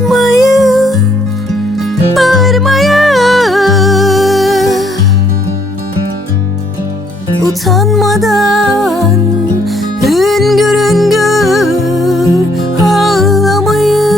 susmayı, bağırmayı Utanmadan hüngür hüngür ağlamayı.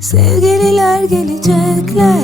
Sevgililer gelecekler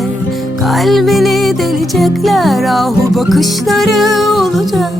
Kalbini delecekler. Ahu bakışları olacak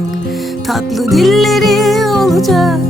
Tatlı dilleri olacak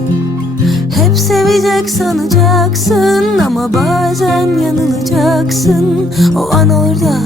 Sevecek sanacaksın Ama bazen yanılacaksın. O an orada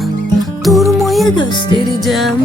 durmayı göstereceğim.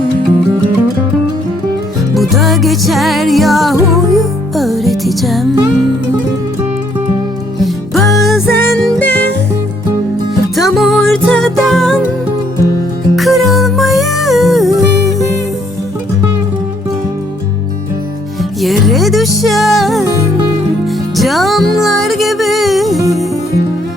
Bu da geçer yahuyu öğreteceğim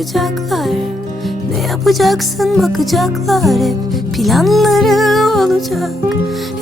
yalnız bırakacaklar Ne yapacaksın bakacaklar. Hep planları olacak.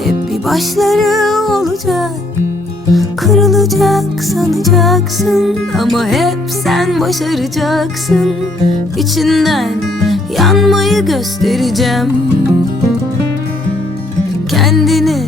Hep bir başları olacak. Kırılacak sanacaksın. Ama hep sen başaracaksın. İçinden yanmayı göstereceğim. Kendini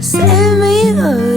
sevmeyi öğreteceğim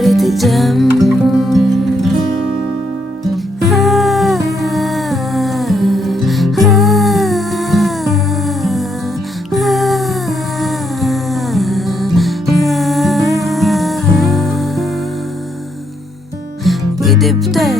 gidip de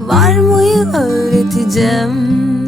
varmayı öğreteceğim?